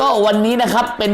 ก็วันนี้นะครับเป็น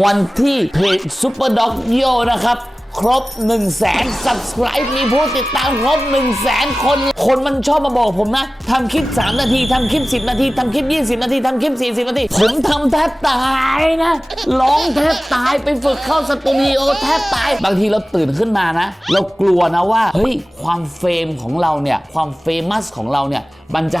วันที่เพจ Super Dog Yo นะครับครบ1 0 0 0 0แสน subscribe มีผู้ติดตามครบ 1 0 0 0 0แสนคน คนมันชอบมาบอกผมนะทำคลิป 3 นาทีทำคลิป 10 นาทีทำคลิป 20 นาทีทำคลิป 40 นาที ผมทำแทบตายนะร้องแทบตายไปฝึกเข้าสตูดิโอแทบตาย บางทีเราตื่นขึ้นมานะ เรากลัวนะว่า เฮ้ย ความเฟมของเราเนี่ย ความเฟมัสของเราเนี่ย มันจะ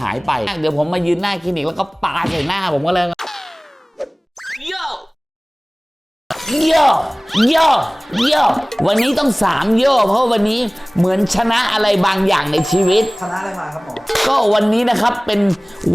หายไป เดี๋ยวผมมายืนหน้าคลินิกแล้วก็ปาใส่หน้าผมก็เลย โยโยโยวันนี้ต้องสามโยเพราะวันนี้เหมือนชนะอะไรบางอย่างในชีวิต คณะอะไรมาครับหมอก็วันนี้นะครับเป็น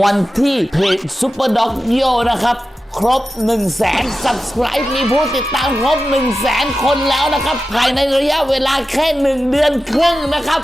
วันที่เพจ Super Dog Yo นะครับ ครบ 1 0 0 0 0แสน subscribe มีผู้ติดตามครบ 1 0 0 0 0แสนคนแล้วนะครับ ภายในระยะเวลาแค่ 1 เดือนครึ่งนะครับ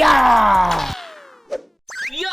ย่าโย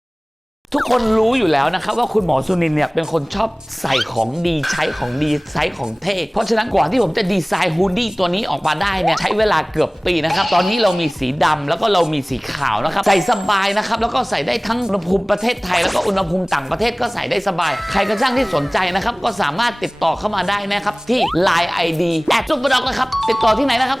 ทุกคนรู้อยู่แล้วนะครับว่าคุณหมอสุนินเนี่ยเป็นคนชอบใส่ของดีใช้ของดีใช้ของเท่ เพราะฉะนั้นกว่าที่ผมจะดีไซน์ฮูดดี้ตัวนี้ออกมาได้เนี่ยใช้เวลาเกือบปีนะครับ ตอนนี้เรามีสีดำแล้วก็เรามีสีขาวนะครับ ใส่สบายนะครับ แล้วก็ใส่ได้ทั้งอุณหภูมิประเทศไทย แล้วก็อุณหภูมิต่างประเทศก็ใส่ได้สบาย ใครก็ช่างที่สนใจนะครับ ก็สามารถติดต่อเข้ามาได้นะครับที่ Line ID แอดซุปเปอร์ด็อกนะครับติดต่อที่ไหนนะครับ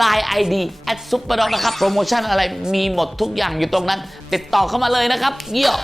Line ID แอดซุปเปอร์ด็อกนะครับโปรโมชั่นอะไรมีหมดทุกอย่างอยู่ตรงนั้น ติดต่อเข้ามาเลยนะครับเยี่ย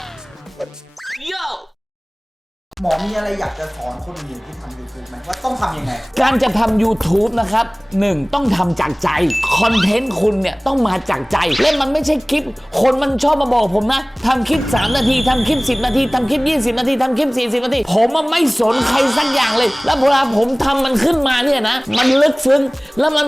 หมอมีอะไรอยากจะสอนคนอื่นที่ทำยูทูบไหมว่าต้องทำยังไง การจะทำ YouTube นะครับ 1. ต้องทำจากใจ คอนเทนต์คุณเนี่ย ต้องมาจากใจ และมันไม่ใช่คลิป คนมันชอบมาบอกผมนะทำคลิป 3 นาทีทำคลิป 10 นาทีทำคลิป 20 นาทีทำคลิป 40 นาที ผมมันไม่สนใครสักอย่างเลย แล้วเวลาผมทำมันขึ้นมาเนี่ยนะ มันลึกซึ้งแล้วมัน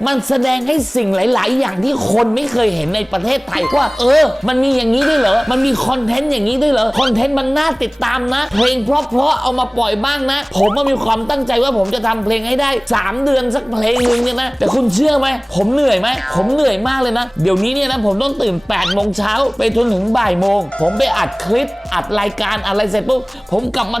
มันแสดงให้สิ่งหลาย ๆ อย่างที่คนไม่เคยเห็นในประเทศไทยว่า เออ มันมีอย่างนี้ด้วยเหรอมันมีคอนเทนต์อย่างนี้ด้วยเหรอคอนเทนต์มันน่าติดตามนะเพลงเพราะๆเอามาปล่อยบ้างนะ ผมมันมีความตั้งใจว่าผมจะทำเพลงให้ได้ 3 เดือนสักเพลงหนึ่งเนี่ยนะ แต่คุณเชื่อไหม ผมเหนื่อยไหม ผมเหนื่อยมากเลยนะ เดี๋ยวนี้เนี่ยนะผมต้องตื่น8โมงเช้าไปจนถึงบ่ายโมง ผมไปอัดคลิป อัดรายการอะไรเสร็จปุ๊บ ผมกลับมา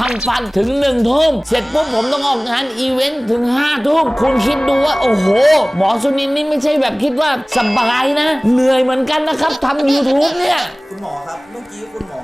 ทำฟันถึง1นึ่ทุ่ม เสร็จปุ๊บผมต้องออกงานอีเวนต์ถึง5้าทุ่ม คุณคิดดูว่าโอ้โห หมอสุนินนี่ไม่ใช่แบบคิดว่าสบายนะ เหนื่อยเหมือนกันนะครับทำ YouTube เนี่ย คุณหมอครับ เมื่อกี้คุณหมอ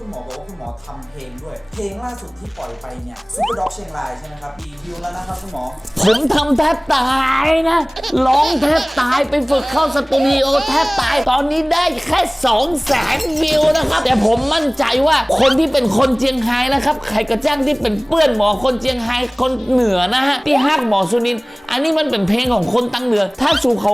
คุณหมอบอกว่าคุณหมอทำเพลงด้วย เพลงล่าสุดที่ปล่อยไปเนี่ยซูเปอร์ด็อกเชียงรายใช่ไหมครับมีวิวแล้วนะครับคุณหมอ ผมทำแทบตายนะ ร้องแทบตายไปฝึกเข้าสตูดิโอแทบตาย ตอนนี้ได้แค่2 0 0แสนวิวนะครับ แต่ผมมั่นใจว่าคนที่เป็นคนเจียงไฮ้นะครับ ใครกระจ้างที่เป็นเปื้อนหมอคนเจียงไฮ้คนเหนือนะฮะที่ฮักหมอสุนิน อันนี้มันเป็นเพลงของคนตั้งเหนือ ถ้าสู่เขา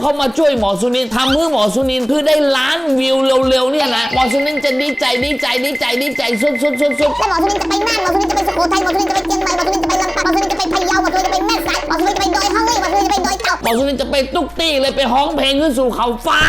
เข้ามาช่วยหมอสุนินทำเพื่อหมอสุนินเพื่อได้ล้านวิวเร็วๆเนี่ยนะหมอสุนินจะดีใจดีใจดีใจดีใจสุดๆๆๆแล้วหมอสุนินจะไปน่านหมอสุนินจะไปสุโขทัยหมอสุนินจะไปเชียงใหม่หมอสุนินจะไปลำปางหมอสุนินจะไปพะเยาหมอสุนินจะไปแม่สายหมอสุนินจะไปดอยห้องนี่หมอสุนินจะไปดอยเต่าหมอสุนินจะไปตุ๊กตี้เลยไปฮ้องเพลงขึ้นสู่เขาฟ้า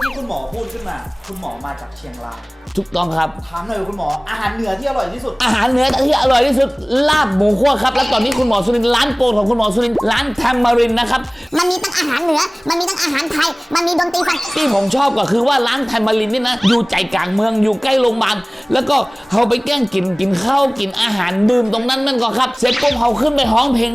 ที่คุณหมอพูดขึ้นมา คุณหมอมาจากเชียงรายถูกต้องครับ ถามหน่อยคุณหมออาหารเหนือที่อร่อยที่สุด อาหารเหนือที่อร่อยที่สุดลาบหมูคั่วครับ และตอนนี้คุณหมอสุนินร้านโปรดของคุณหมอสุนินร้านแทมมารินนะครับ มันมีทั้งอาหารเหนือ มันมีทั้งอาหารไทย มันมีดนตรีไทยที่ผมชอบก็คือว่าร้านแทมมารินนี่นะอยู่ใจกลางเมืองอยู่ใกล้โรงพยาบาลแล้วก็เขาไปแกล้งกินกินข้าวกินอาหารดื่มตรงนั้นนั่นก็ครับเสร็จปุ๊บเขาขึ้นไปห้องเพลง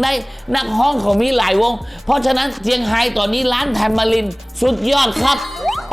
ได้ นักห้องเขามีหลายวง เพราะฉะนั้นเจียงไฮ้ตอนนี้ร้านแทมมารินสุดยอดครับเชียงไฮ้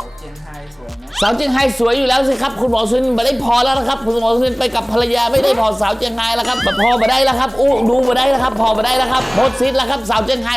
สวยไหมสาวเจียงไฮ้สวยอยู่แล้วสิครับคุณหมอสุนินไม่ได้พอแล้วนะครับคุณหมอสุนินไปกับภรรยาไม่ได้พอสาวเจียงไฮ้แล้วครับแบบพอมาได้แล้วครับอู้ดูมาได้แล้วครับ พอมาได้แล้วครับโพสต์ซิดแล้วครับสาวเจียงไฮ้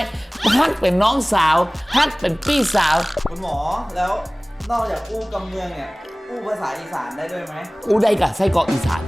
ฮักเป็นน้องสาวฮักเป็นพี่สาว คุณหมอแล้วนอกจากอู้กำเมืองเนี่ยอู้ภาษาอีสานได้ด้วยไหมอู้ได้กับไส้กรอกอีสาน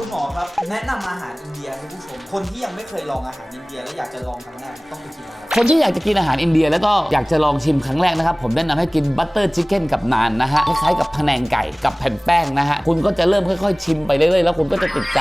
คุณหมอครับ แนะนำอาหารอินเดียให้ผู้ชม คนที่ยังไม่เคยลองอาหารอินเดีย และอยากจะลองครั้งแรกต้องไปกินอะไรคนที่อยากจะกินอาหารอินเดียแล้วก็อยากจะลองชิมครั้งแรกนะครับ ผมแนะนำให้กินบัตเตอร์ชิคเก้นกับนานนะฮะคล้ายๆกับพะแนงไก่กับแผ่นแป้งนะฮะ คุณก็จะเริ่มค่อยๆ ชิมไปเรื่อยๆแล้วคุณก็จะติดใจ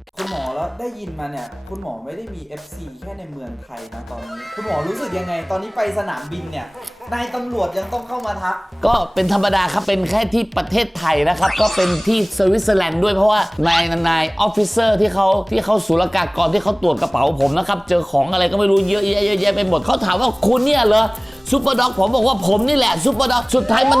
คุณหมอแล้วได้ยินมาเนี่ย คุณหมอไม่ได้มี FC แค่ในเมืองไทยนะตอนนี้ คุณหมอรู้สึกยังไง ตอนนี้ไปสนามบินเนี่ยนายตำรวจยังต้องเข้ามาทัก ก็เป็นธรรมดาครับ เป็นแค่ที่ประเทศไทยนะครับ ก็เป็นที่สวิตเซอร์แลนด์ด้วยเพราะว่านายนายออฟฟิเซอร์ที่เขาที่เขาศุลกากรที่เขาตรวจกระเป๋าผมนะครับ เจอของอะไรก็ไม่รู้เยอะแยะเยอะแยะไปหมดเขาถามว่าคุณเนี่ยเหรอ ซูเปอร์ด็อกผมบอกว่าผมนี่แหละซูเปอร์ด็อกสุดท้ายมัน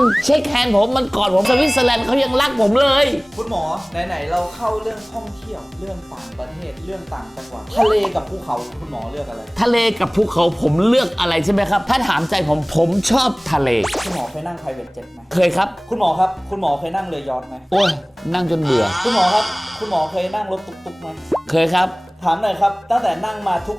เช็คแฮนด์ผมมันกอดผมสวิตเซอร์แลนด์เขายังรักผมเลย คุณหมอไหนๆเราเข้าเรื่องท่องเที่ยวเรื่องต่างประเทศเรื่องต่างจังหวัดทะเลกับภูเขาคุณหมอเลือกอะไรทะเลกับภูเขาผมเลือกอะไรใช่ไหมครับ ถ้าถามใจผมผมชอบทะเล คุณหมอเคยนั่ง private jet ไหมเคยครับ คุณหมอครับ คุณหมอเคยนั่งเรือยอชต์ไหมโอ้ยนั่งจนเบื่อ คุณหมอครับ คุณหมอเคยนั่งรถตุ๊กๆไหมเคยครับ ถามหน่อยครับ ตั้งแต่นั่งมาทุก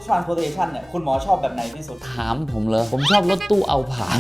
transportation เนี่ยคุณหมอชอบแบบไหนที่สุด ถามผมเลยผมชอบรถตู้เอาผาด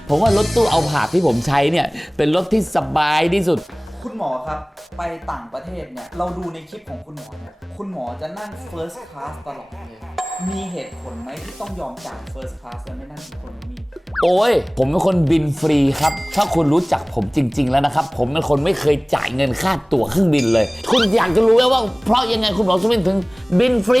ผมว่ารถตู้เอาผาดที่ผมใช้เนี่ย เป็นรถที่สบายที่สุด คุณหมอครับ ไปต่างประเทศเนี่ย เราดูในคลิปของคุณหมอเนี่ย คุณหมอจะนั่ง first class ตลอดเลย มีเหตุผลไหมที่ต้องยอมจ่าย first class และไม่นั่ง economy โอ้ย ผมเป็นคนบินฟรีครับ ถ้าคุณรู้จักผมจริง ๆ แล้วนะครับ ผมเป็นคนไม่เคยจ่ายเงินค่าตั๋วเครื่องบินเลย คุณอยากจะรู้ไหมว่า เพราะยังไงคุณหมอสุวินถึงบินฟรี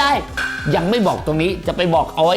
ได้ ยังไม่บอกตรงนี้จะไปบอกเอาไว้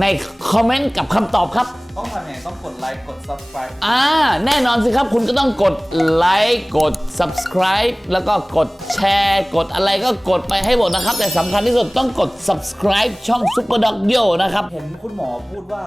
ในคอมเมนต์กับคำตอบครับ ต้องทำยังไงต้องกดไลค์กด subscribe อ่า แน่นอนสิครับคุณก็ต้องกดไลค์กด subscribe แล้วก็กดแชร์ กดอะไรก็กดไปให้หมดนะครับ แต่สำคัญที่สุดต้องกด subscribe ช่อง Super Dog Yo นะครับ เห็นคุณหมอพูดว่า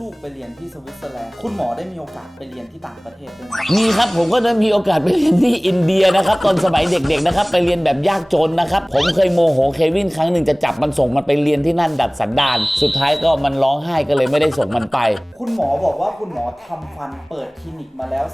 ลูกๆไปเรียนที่สวิตเซอร์แลนด์คุณหมอได้มีโอกาสไปเรียนที่ต่างประเทศด้วยไหมมีครับผมก็ได้มีโอกาสไปเรียนที่อินเดียนะครับ ตอนสมัยเด็กๆนะครับ ไปเรียนแบบยากจนนะครับ ผมเคยโมโหเควินครั้งหนึ่งจะจับมันส่งมันไปเรียนที่นั่นดัดสันดาน สุดท้ายก็มันร้องไห้ก็เลยไม่ได้ส่งมันไป คุณณหมอบอกว่าคุณหมอทำฟันเปิดคลินิกมาแล้ว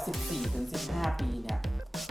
14-15 ปีเนี่ย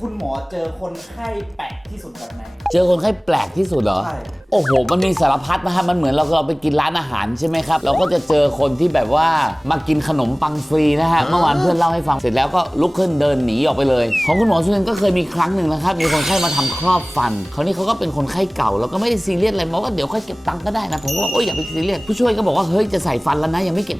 คุณหมอเจอคนไข้แปลกที่สุดแบบไหน เจอคนไข้แปลกที่สุดเหรอ ใช่ โอ้โห มันมีสารพัดนะครับ มันเหมือนเราเราไปกินร้านอาหารใช่ไหมครับ เราก็จะเจอคนที่แบบว่ามากินขนมปังฟรีนะฮะ เมื่อวานเพื่อนเล่าให้ฟัง เสร็จแล้วก็ลุกขึ้นเดินหนีออกไปเลย ของคุณหมอสุนินก็เคยมีครั้งหนึ่งนะครับ มีคนไข้มาทำครอบฟันคราวนี้เขาก็เป็นคนไข้เก่า แล้วก็ไม่ได้ซีเรียสอะไรบอกว่าเดี๋ยวค่อยเก็บตังค์ก็ได้นะ ผมก็บอกโอ้ยอย่าไปซีเรียส ผู้ช่วยก็บอกว่าเฮ้ยจะใส่ฟันแล้วนะยังไม่เก็บ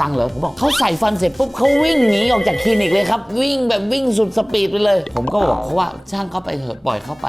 ตังค์เหรอ ผมบอกเขาใส่ฟันเสร็จปุ๊บเขาวิ่งหนีออกจากคลินิกเลยครับ วิ่งแบบวิ่งสุดสปีดไปเลย ผมก็บอกเขาว่าช่างเขาไปเถอะปล่อยเขาไป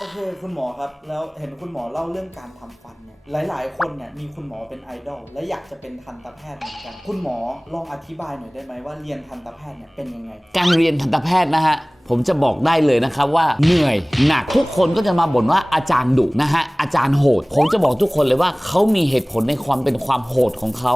โอเคคุณหมอครับ แล้วเห็นคุณหมอเล่าเรื่องการทำฟันเนี่ยหลาย ๆ คนเนี่ยมีคุณหมอเป็นไอดอลและอยากจะเป็นทันตแพทย์เหมือนกัน คุณหมอลองอธิบายหน่อยได้ไหมว่าเรียนทันตแพทย์เนี่ยเป็นยังไง การเรียนทันตแพทย์นะฮะ ผมจะบอกได้เลยนะครับว่าเหนื่อยหนักทุกคนก็จะมาบ่นว่าอาจารย์ดุนะฮะอาจารย์โหด ผมจะบอกทุกคนเลยว่าเขามีเหตุผลในความเป็นความโหดของเขา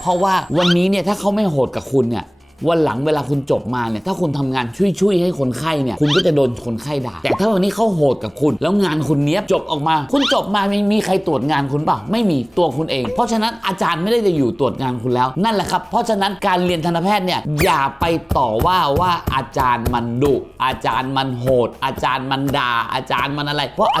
เพราะว่าวันนี้เนี่ยถ้าเขาไม่โหดกับคุณเนี่ย วันหลังเวลาคุณจบมาเนี่ยถ้าคุณทำงานช่วยๆให้คนไข้เนี่ยคุณก็จะโดนคนไข้ด่าแต่ถ้าวันนี้เขาโหดกับคุณ แล้วงานคุณเนี้ยจบออกมา คุณจบมามีมีใครตรวจงานคุณเปล่าไม่มีตัวคุณเอง เพราะฉะนั้นอาจารย์ไม่ได้จะอยู่ตรวจงานคุณแล้วนั่นแหละครับเพราะฉะนั้นการเรียนทันตแพทย์เนี่ยอย่าไปต่อว่าว่าอาจารย์มันดุอาจารย์มันโหด อาจารย์มันด่าอาจารย์มันอะไร เพราะอ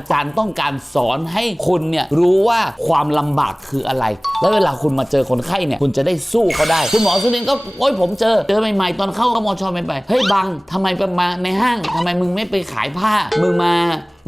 าจารย์ต้องการสอนให้คุณเนี่ยรู้ว่าความลำบากคืออะไร แล้วเวลาคุณมาเจอคนไข้เนี่ยคุณจะได้สู้เขาได้ คุณหมอสุนินก็โอ้ยผมเจอเจอใหม่ๆตอนเข้ากมชใหม่ๆเฮ้ยบังทำไมไปมาในห้างทำไมมึงไม่ไปขายผ้ามึงมา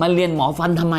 มาเรียนหมอฟันทำไม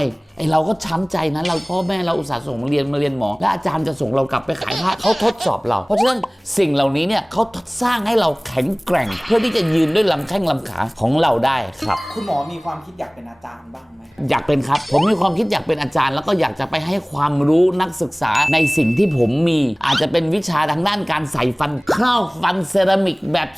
เราก็ช้ำใจนะเราพ่อแม่เราอุตส่าห์ส่งมาเรียนมาเรียนหมอ และอาจารย์จะส่งเรากลับไปขายผ้าเขาทดสอบเรา เพราะฉะนั้นสิ่งเหล่านี้เนี่ยเขาสร้างให้เราแข็งแกร่ง เพื่อที่จะยืนด้วยลำแข้งลำขาของเราได้ครับ คุณหมอมีความคิดอยากเป็นอาจารย์บ้างไหมอยากเป็นครับ ผมมีความคิดอยากเป็นอาจารย์ แล้วก็อยากจะไปให้ความรู้นักศึกษาในสิ่งที่ผมมี อาจจะเป็นวิชาทางด้านการใส่ฟันครอบฟันเซรามิกแบบ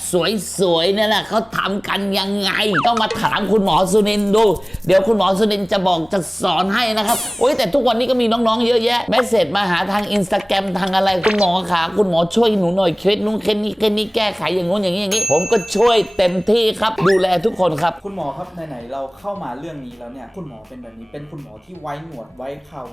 สวยๆเนี่ยแหละเขาทำกันยังไง ต้องมาถามคุณหมอสุนินท์ดู เดี๋ยวคุณหมอสุนินท์จะบอกจะสอนให้นะครับโอ้ยแต่ทุกวันนี้ก็มีน้องๆเยอะแยะแมสเซจมาหาทางอินสตาแกรมทางอะไรคุณหมอขาคุณหมอช่วยหนูหน่อยเคล็ดนู้นเคล็ดนี้เคล็ดนี้แก้ไขอย่างงู้นอย่างนี้อย่างนี้ ผมก็ช่วยเต็มที่ครับดูแลทุกคนครับ คุณหมอครับไหนๆเราเข้ามาเรื่องนี้แล้วเนี่ยคุณหมอเป็นแบบนี้เป็นคุณหมอที่ไว้หนวดไว้เขา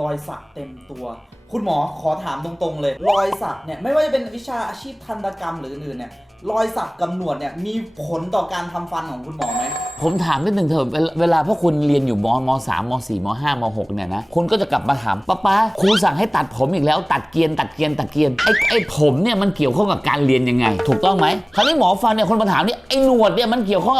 รอยสักเต็มตัว คุณหมอขอถามตรงๆเลย รอยสักเนี่ยไม่ว่าจะเป็นวิชาอาชีพทันตกรรมหรืออื่นเนี่ยรอยสักกับหนวดเนี่ยมีผลต่อการทำฟันของคุณหมอไหม ผมถามนิดหนึ่งเถอะเวลาเวลาพวกคุณเรียนอยู่มมสามมสี่มห้ามหกเนี่ยนะคุณก็จะกลับมาถามป้าป้าครูสั่งให้ตัดผมอีกแล้วตัดเกรียนตัดเกรียนตัดเกรียนไอ้ไอ้ผมเนี่ยมันเกี่ยวข้องกับการเรียนยังไง ถูกต้องไหมคราวนี้หมอฟันเนี่ยคนมาถามนี่ไอ้หนวดเนี่ยมันเกี่ยวข้อง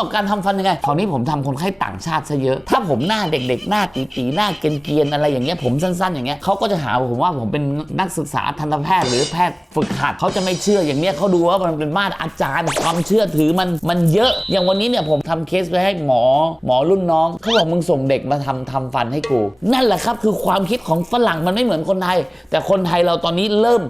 กับการทำฟันยังไงคราวนี้ผมทำคนไข้ต่างชาติซะเยอะ ถ้าผมหน้าเด็กๆ หน้าตีๆหน้าเกรียนๆอะไรอย่างเงี้ยผมสั้นๆ อย่างเงี้ยเขาก็จะหาผมว่าผมเป็นนักศึกษาทันตแพทย์หรือแพทย์ฝึกหัดเขาจะไม่เชื่ออย่างเนี้ยเขาดูว่ามันเป็นมาตรจารย์ความเชื่อถือมันมันเยอะ อย่างวันนี้เนี่ยผมทำเคสไปให้หมอหมอรุ่นน้องเขาบอกมึงส่งเด็กมาทำทำฟันให้กู นั่นแหละครับคือความคิดของฝรั่งมันไม่เหมือนคนไทย แต่คนไทยเราตอนนี้เริ่ม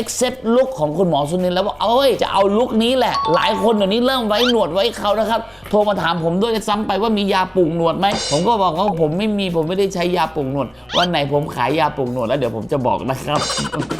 accept ลุคของคุณหมอสุนินแล้วว่าเอ้ยจะเอาลุคนี้แหละ หลายคนเดี๋ยวนี้เริ่มไว้หนวดไว้เขานะครับ โทรมาถามผมด้วยซ้ำไปว่ามียาปลูกหนวดไหมผมก็บอกว่าผมไม่มีผมไม่ได้ใช้ยาปลูกหนวด วันไหนผมขายยาปลูกหนวดแล้วเดี๋ยวผมจะบอกนะครับ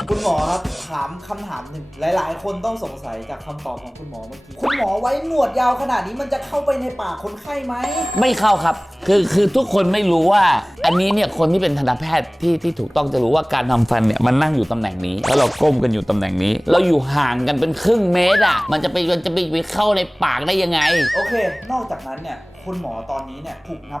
คุณหมอครับถามคำถามหนึ่งหลาย ๆ คนต้องสงสัยจากคำตอบของคุณหมอเมื่อกี้คุณหมอไว้หนวดยาวขนาดนี้มันจะเข้าไปในปากคนไข้ไหม ไม่เข้าครับ คือคือทุกคนไม่รู้ว่า อันนี้เนี่ยคนที่เป็นทันตแพทย์ที่ที่ถูกต้องจะรู้ว่าการทำฟันเนี่ยมันนั่งอยู่ตำแหน่งนี้ แล้วเราก้มกันอยู่ตำแหน่งนี้ เราอยู่ห่างกันเป็นครึ่งเมตรอะมันจะไปมันจะไปไปเข้าในปากได้ยังไง โอเค นอกจากนั้นเนี่ย คุณหมอตอนนี้เนี่ย ถูกนับ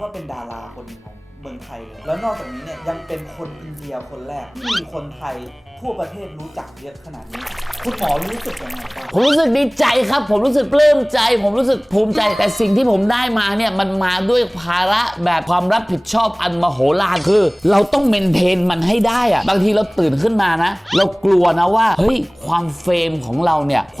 ว่าเป็นดาราคนหนึ่งของ เมืองไทยเลยแล้วนอกจากนี้เนี่ยยังเป็นคนอินเดียคนแรกที่มีคนไทยทั่วประเทศรู้จักเยอะขนาดนี้ คุณหมอรู้สึกยังไงบ้าง ผมรู้สึกดีใจครับ ผมรู้สึกปลื้มใจ ผมรู้สึกภูมิใจ แต่สิ่งที่ผมได้มาเนี่ย มันมาด้วยภาระแบบความรับผิดชอบอันมโหฬารคือ เราต้องเมนเทนมันให้ได้อะบางทีเราตื่นขึ้นมานะ เรากลัวนะว่า เฮ้ย ความเฟมของเราเนี่ย ค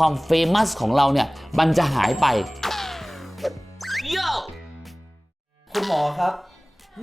วามเฟมัสของเราเนี่ย มันจะหายไป คุณหมอครับ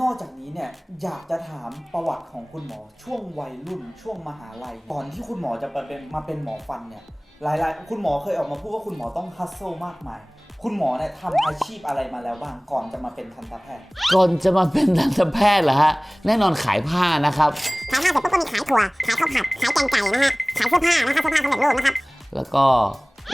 นอกจากนี้เนี่ยอยากจะถามประวัติของคุณหมอช่วงวัยรุ่นช่วงมหาลัยก่อนที่คุณหมอจะมาเป็นมาเป็นหมอฟันเนี่ยหลายๆ คุณหมอเคยออกมาพูดว่าคุณหมอต้องฮัสเซิลมากมาย คุณหมอเนี่ยทำอาชีพอะไรมาแล้วบ้างก่อนจะมาเป็นทันตแพทย์ ก่อนจะมาเป็นทันตแพทย์เหรอฮะ แน่นอนขายผ้านะครับ ขายข้าวเสร็จปุ๊บก็มีขายถั่ว ขายข้าวผัด ขายแกงไก่นะฮะ ขายเสื้อผ้านะครับเสื้อผ้าสำเร็จรูปนะครับ แล้วก็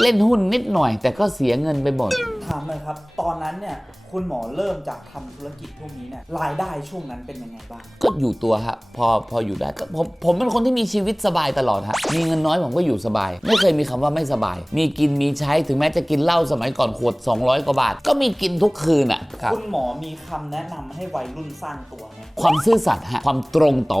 เล่นหุ้นนิดหน่อย แต่ก็เสียเงินไปหมด ถามเลยครับ ตอนนั้นเนี่ยคุณหมอเริ่มจากทำธุรกิจพวกนี้เนี่ยรายได้ช่วงนั้นเป็นยังไงบ้าง ก็อยู่ตัวฮะพอพออยู่ได้ก็ผมผมเป็นคนที่มีชีวิตสบายตลอดฮะมีเงินน้อยผมก็อยู่สบาย ไม่เคยมีคำว่าไม่สบาย มีกินมีใช้ถึงแม้จะกินเหล้าสมัยก่อนขวด 200 กว่าบาท ก็มีกินทุกคืนอะครับ คุณหมอมีคำแนะนำให้วัยรุ่นสร้างตัวไหมความซื่อสัตย์ฮะความตรงต่อ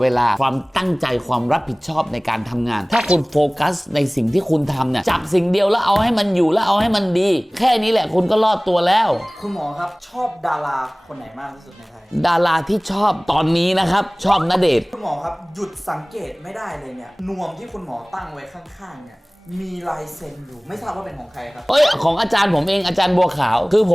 เวลา ความตั้งใจความรับผิดชอบในการทำงาน ถ้าคุณโฟกัสในสิ่งที่คุณทำเนี่ยจับสิ่งเดียวแล้วเอาให้มันอยู่แล้วเอาให้มันดี แค่นี้แหละคุณก็รอดตัวแล้ว คุณหมอครับชอบดาราคนไหนมากที่สุดในไทย ดาราที่ชอบตอนนี้นะครับ ชอบณเดชน์คุณหมอครับหยุดสังเกตไม่ได้เลยเนี่ยนวมที่คุณหมอตั้งไว้ข้างๆเนี่ย มีลายเซ็นอยู่ ไม่ทราบว่าเป็นของใครครับ เอ้ยของอาจารย์ผมเองอาจารย์บัวขาว คือผ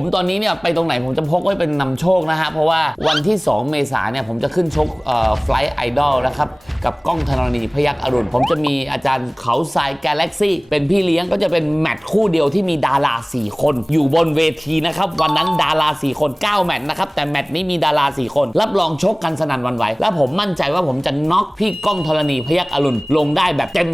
มตอนนี้เนี่ยไปตรงไหนผมจะพกไว้เป็นนำโชคนะฮะ เพราะว่าวันที่ 2 เมษาเนี่ยผมจะขึ้นชกเอ่อ Flight Idol นะครับ กับก้องธรณีพยักอรุณ ผมจะมีอาจารย์เขาทรายกาแล็กซี่เป็นพี่เลี้ยงก็จะเป็นแมตช์คู่เดียวที่มีดารา 4 คน อยู่บนเวทีนะครับ วันนั้นดารา 4 คน 9 แมตช์นะครับ แต่แมตช์นี้มีดารา 4 คน รับรองชกกันสนั่นหวันไหวและผมมั่นใจว่าผมจะน็อกพี่ก้องธรณีพยักอรุณลงได้แบบเต็ม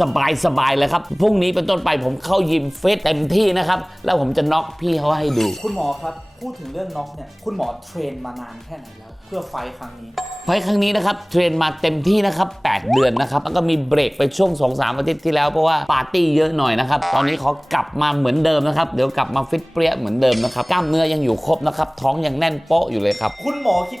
สบายสบายๆเลยครับพรุ่งนี้เป็นต้นไปผมเข้ายิมเฟสเต็มที่นะครับ แล้วผมจะน็อกพี่เขาให้ดู คุณหมอครับ พูดถึงเรื่องน็อกเนี่ย คุณหมอเทรนมานานแค่ไหนแล้ว พื่อไฟท์ครั้งนี้ ไฟล์ครั้งนี้นะครับ เทรนมาเต็มที่นะครับ 8 เดือนนะครับ แล้วก็มีเบรกไปช่วง 2-3 อาทิตย์ที่แล้ว เพราะว่าปาร์ตี้เยอะหน่อยนะครับ ตอนนี้ขอกลับมาเหมือนเดิมนะครับ เดี๋ยวกลับมาฟิตเปรี้ยเหมือนเดิมนะครับ กล้ามเนื้อยังอยู่ครบนะครับ ท้องยังแน่นโป๊ะอยู่เลยครับ คุณหมอคิด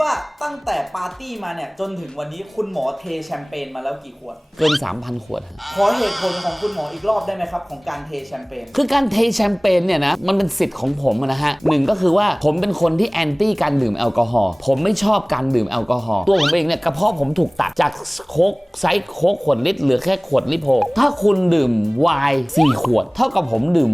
ว่าตั้งแต่ปาร์ตี้มาเนี่ย จนถึงวันนี้คุณหมอเทแชมเปญมาแล้วกี่ขวด เกิน 3,000 ขวดครับขอเหตุผลของคุณหมออีกรอบได้ไหมครับ ของการเทแชมเปญ คือการเทแชมเปญเนี่ยนะ มันเป็นสิทธิ์ของผมอะนะฮะหนึ่งก็คือว่าผมเป็นคนที่แอนตี้การดื่มแอลกอฮอล์ ผมไม่ชอบการดื่มแอลกอฮอล์ตัวผมเองเนี่ยกระเพาะผมถูกตัดจากโคกไซส์โคกขวดลิตรเหลือแค่ขวดลิโพถ้าคุณดื่มไวน์4ขวด เท่ากับผมดื่ม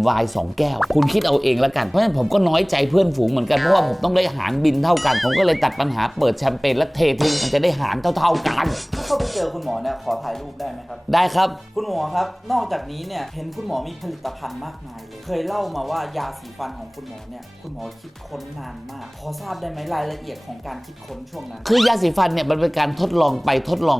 ไวน์2แก้ว คุณคิดเอาเองแล้วกันเพราะฉะนั้นผมก็น้อยใจเพื่อนฝูงเหมือนกันเพราะว่าผมต้องได้หารบินเท่ากัน ผมก็เลยตัดปัญหาเปิดแชมเปญและเททิ้งมันจะได้หารเท่าๆกัน ถ้าเข้าไปเจอคุณหมอเนี่ยขอถ่ายรูปได้ไหมครับ ได้ครับ คุณหมอครับ นอกจากนี้เนี่ยเห็นคุณหมอมีผลิตภัณฑ์มากมายเลย เคยเล่ามาว่ายาสีฟันของคุณหมอเนี่ยคุณหมอคิดค้นนานมาก พอทราบได้ไหมรายละเอียดของการคิดค้นช่วงนั้น คือยาสีฟันเนี่ยมันเป็นการทดลองไปทดลอง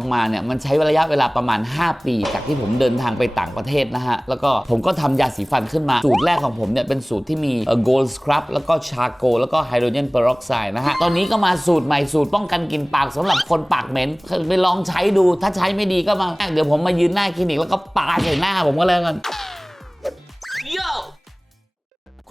มาเนี่ยมันใช้ระยะเวลาประมาณ 5 ปี จากที่ผมเดินทางไปต่างประเทศนะฮะ แล้วก็ผมก็ทำยาสีฟันขึ้นมา สูตรแรกของผมเนี่ยเป็นสูตรที่มีโกลด์สครับแล้วก็ชาโกแล้วก็ไฮโดรเจนเปอร์ออกไซด์นะฮะ ตอนนี้ก็มาสูตรใหม่สูตรป้องกันกลิ่นปากสำหรับคนปากเหม็นไปลองใช้ดูถ้าใช้ไม่ดีก็มาเดี๋ยวผมมายืนหน้าคลินิกแล้วก็ปาใส่หน้าผมก็แล้วกัน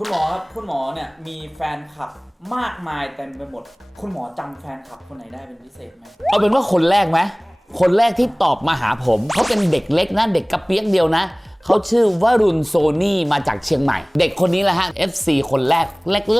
คุณหมอครับคุณหมอเนี่ยมีแฟนคลับมากมายเต็มไปหมด คุณหมอจำแฟนคลับคนไหนได้เป็นพิเศษไหมเอาเป็นว่าคนแรกไหมคนแรกที่ตอบมาหาผมเขาเป็นเด็กเล็กนะ เด็กกระเปียกเดียวนะ เขาชื่อวรุณโซนี่มาจากเชียงใหม่ เด็กคนนี้แหละฮะ FC คนแรก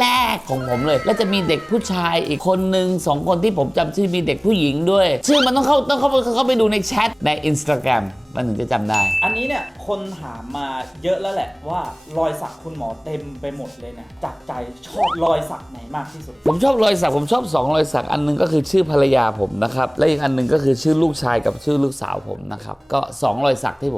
แรกๆของผมเลย แล้วจะมีเด็กผู้ชายอีกคนนึงสองคนที่ผมจำชื่อมีเด็กผู้หญิงด้วย ชื่อมันต้องเข้าต้องเข้าไปเข้าไปดูในแชทใน Instagram มันถึงจะจำได้ อันนี้เนี่ย คนถามมาเยอะแล้วแหละว่ารอยสักคุณหมอเต็มไปหมดเลยเนี่ยจากใจชอบรอยสักไหนมากที่สุด ผมชอบรอยสักผมชอบสองรอยสักอันหนึงก็คือชื่อภรรยาผมนะครับและอีกอันหนึงก็คือชื่อลูกชายกับชื่อลูกสาวผมนะครับก็สองรอยสักที่ผ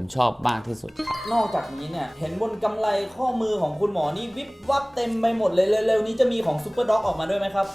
มชอบมากที่สุดครับ นอกจากนี้เนี่ยเห็นบนกำไรข้อมือของคุณหมอนี่วิบวับเต็มไปหมดเลยเร็วๆนี้จะมีของซูเปอร์ด็อกออกมาด้วยไหมครับ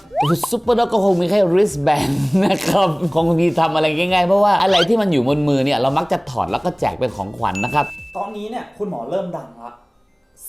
ซุปเปอร์ด็อกก็คงมีแค่ wristband นะครับ คงมีทำอะไรง่ายๆ เพราะว่าอะไรที่มันอยู่บนมือเนี่ย เรามักจะถอดแล้วก็แจกเป็นของขวัญนะครับ ตอนนี้เนี่ยคุณหมอเริ่มดังละ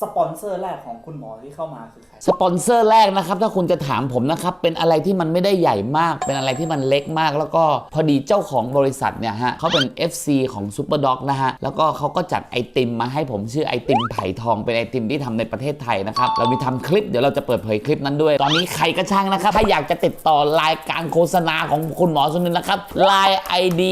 สปอนเซอร์แรกของคุณหมอที่เข้ามาคือใคร สปอนเซอร์แรกนะครับ ถ้าคุณจะถามผมนะครับ เป็นอะไรที่มันไม่ได้ใหญ่มาก เป็นอะไรที่มันเล็กมาก แล้วก็พอดีเจ้าของบริษัทเนี่ยฮะเขาเป็น FC ของ Super Dog นะฮะ แล้วก็เขาก็จัดไอติมมาให้ผมชื่อไอติมไผ่ทอง เป็นไอติมที่ทำในประเทศไทยนะครับ เรามีทำคลิปเดี๋ยวเราจะเปิดเผยคลิปนั้นด้วย ตอนนี้ใครก็ช่างนะครับ ถ้าอยากจะติดต่อรายการโฆษณาของคุณหมอสุนินนะครับ Line ID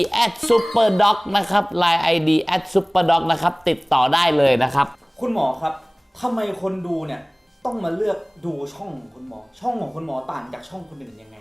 at superdog นะครับ Line ID at superdog นะครับ ติดต่อได้เลยนะครับ คุณหมอครับ ทำไมคนดูเนี่ยต้องมาเลือกดูช่องของคุณหมอ ช่องของคุณหมอต่างจากช่องคนอื่นยังไง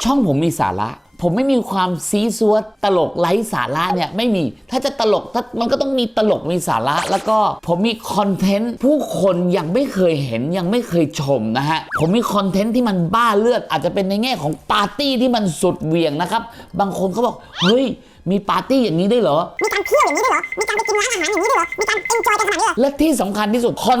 ช่องผมมีสาระ ผมไม่มีความซีซัวตลกไร้สาระเนี่ยไม่มี ถ้าจะตลกถ้ามันก็ต้องมีตลกมีสาระ แล้วก็ผมมีคอนเทนต์ผู้คนยังไม่เคยเห็นยังไม่เคยชมนะฮะ ผมมีคอนเทนต์ที่มันบ้าเลือด อาจจะเป็นในแง่ของปาร์ตี้ที่มันสุดเหวี่ยงนะครับ บางคนเขาบอก เฮ้ย มีปาร์ตี้อย่างนี้ได้วยเหรอ มีการเที่ยวอย่างนี้ด้วยเหรอ มีการไปกินร้านอาหารอย่างนี้ด้วยเหรอ มีการเอนจอยกันขนาดนี้เหรอ และที่สำคัญที่สุดคอน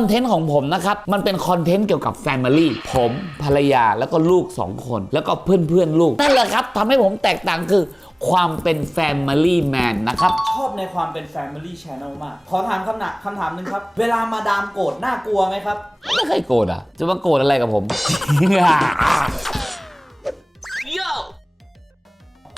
เทนต์ของผมนะครับ มันเป็นคอนเทนต์เกี่ยวกับแฟมิลี่ผมภรรยาแล้วก็ลูก2คน แล้วก็เพื่อนเพื่อนๆลูกนั่นแหละครับทำให้ผมแตกต่างคือความเป็นแฟมิลี่แมนนะครับ ชอบในความเป็น Family Channel มาก ขอถามคำหนักคำถามหนึ่งครับ เวลามาดามโกรธน่ากลัวไหมครับ ไม่เคยโกรธอะ จะมาโกรธอะไรกับผม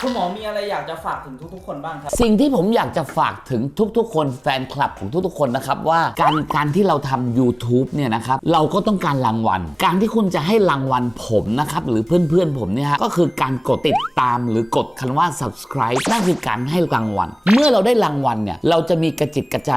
คุณหมอมีอะไรอยากจะฝากถึงทุกๆ คนบ้างครับ สิ่งที่ผมอยากจะฝากถึงทุกๆ คนแฟนคลับของทุกๆ คนนะครับว่าการการที่เราทำ YouTube เนี่ยนะครับเราก็ต้องการรางวัล การที่คุณจะให้รางวัลผมนะครับหรือเพื่อนๆผมเนี่ยฮะก็คือการกดติดตามหรือกดคำว่า subscribe นั่นคือการให้รางวัล เมื่อเราได้รางวัลเนี่ยเราจะมีกระจิตกระใจ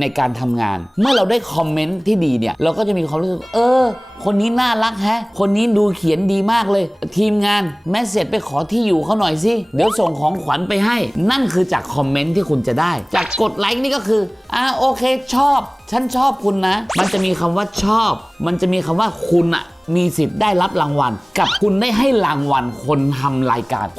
ในการทำงาน เมื่อเราได้คอมเมนต์ที่ดีเนี่ยเราก็จะมีความรู้สึก เออ คนนี้น่ารักแฮะ คนนี้ดูเขียนดีมากเลย ทีมงานแมสเซจไปขอที่อยู่เขาหน่อยสิเดี๋ยวส่งของขวัญไปให้ นั่นคือจากคอมเมนต์ที่คุณจะได้ จากกดไลค์นี่ก็คืออ่าโอเคชอบ ฉันชอบคุณนะ มันจะมีคำว่าชอบ มันจะมีคำว่าคุณอะ มีสิทธิ์ได้รับรางวัล กับคุณได้ให้รางวัลคนทำรายการ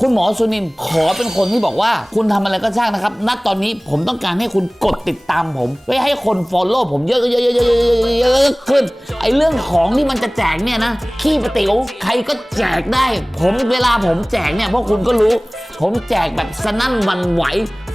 คุณหมอสุนินขอเป็นคนที่บอกว่า คุณทำอะไรก็ช่างนะครับณตอนนี้ผมต้องการให้คุณกดติดตามผมเพื่อให้คน follow ผมเยอะๆๆๆๆๆขึ้นไอเรื่องของที่มันจะแจกเนี่ยนะขี้ปติ๋วใครก็แจกได้ ผมเวลาผมแจกเนี่ยพวกคุณก็รู้ ผมแจกแบบสนั่นวันไหว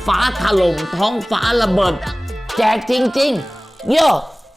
ฟ้าถล่มท้องฟ้าระเบิด แจกจริง ๆ เยอะ